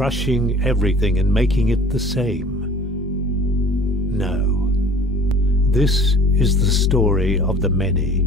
crushing everything and making it the same. No. This is the story of the many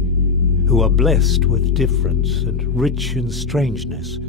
who are blessed with difference and rich in strangeness.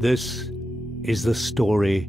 This is the story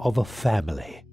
of a family.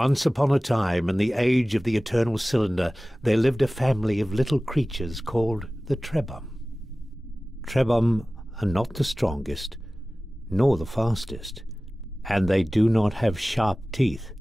Once upon a time, in the age of the eternal cylinder, there lived a family of little creatures called the Trebhum. Trebhum are not the strongest, nor the fastest, and they do not have sharp teeth.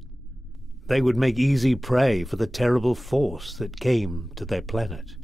They would make easy prey for the terrible force that came to their planet.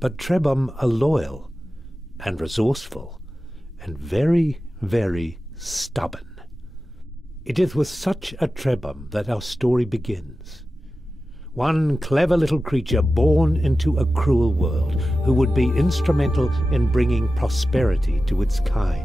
But Trebhum are loyal and resourceful and very, very stubborn. It is with such a Trebhum that our story begins. One clever little creature born into a cruel world who would be instrumental in bringing prosperity to its kind.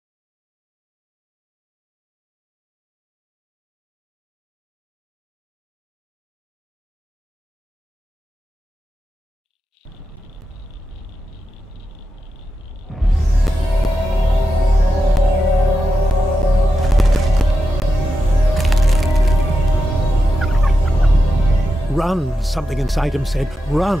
Run, something inside him said. Run.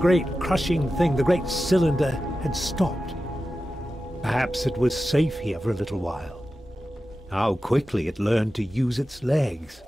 Great crushing thing, the great cylinder, had stopped. Perhaps it was safe here for a little while. How quickly it learned to use its legs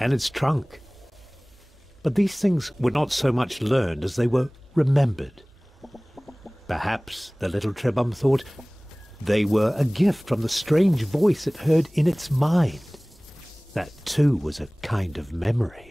and its trunk. But these things were not so much learned as they were remembered. Perhaps the little Trebhum thought they were a gift from the strange voice it heard in its mind. That too was a kind of memory.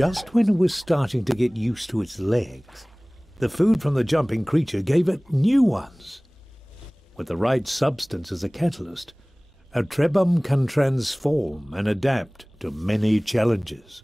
Just when it was starting to get used to its legs, the food from the jumping creature gave it new ones. With the right substance as a catalyst, a trebhum can transform and adapt to many challenges.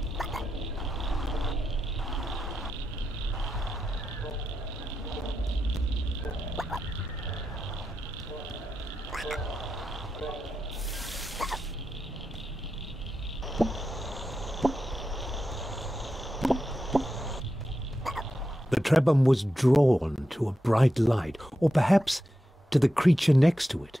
Trebhum was drawn to a bright light, or perhaps to the creature next to it.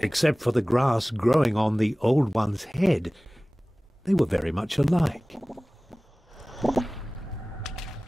Except for the grass growing on the old one's head, they were very much alike.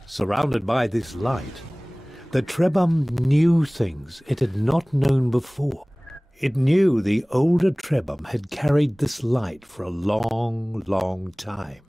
Surrounded by this light, the Trebhum knew things it had not known before. It knew the older Trebhum had carried this light for a long, long time.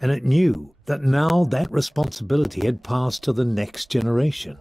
And it knew that now that responsibility had passed to the next generation.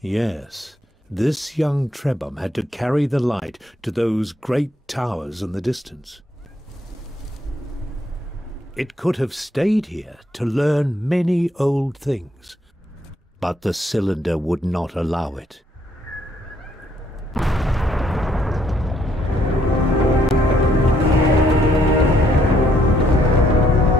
Yes, this young Trebhum had to carry the light to those great towers in the distance. It could have stayed here to learn many old things, but the cylinder would not allow it.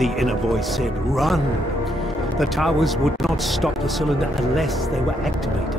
The inner voice said, run. The towers would not stop the cylinder unless they were activated.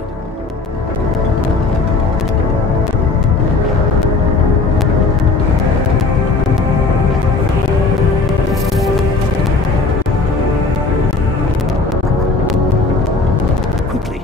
Quickly,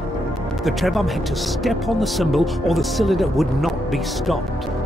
the Trebhum had to step on the symbol or the cylinder would not be stopped.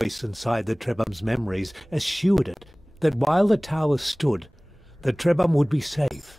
Voice inside the Trebhum's memories assured it that while the tower stood, the Trebhum would be safe.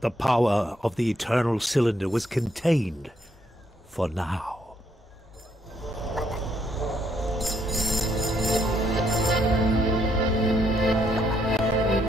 The power of the eternal cylinder was contained for now.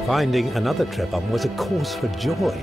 Finding another Trebhum was a cause for joy,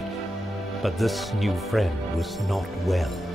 but this new friend was not well.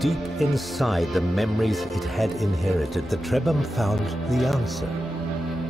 Deep inside the memories it had inherited, the Trebhum found the answer.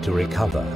To recover,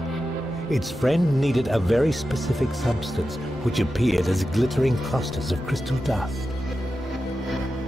its friend needed a very specific substance which appeared as glittering clusters of crystal dust.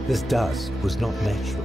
This dust was not natural.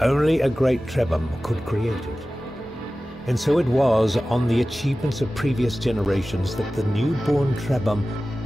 Only a great Trebhum could create it. And so it was on the achievements of previous generations that the newborn Trebhum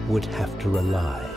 would have to rely.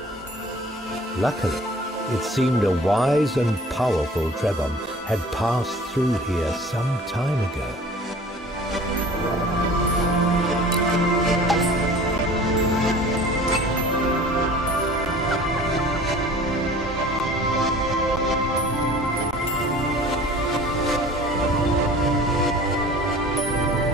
Luckily, it seemed a wise and powerful Trebhum had passed through here some time ago.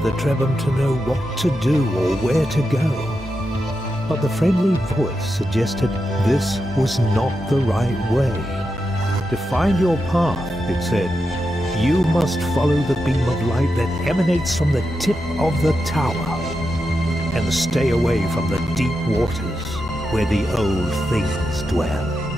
For the Trebhum to know what to do or where to go. But the friendly voice suggested this was not the right way. To find your path, it said, you must follow the beam of light that emanates from the tip of the tower and stay away from the deep waters where the old things dwell.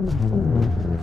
Mm-hmm.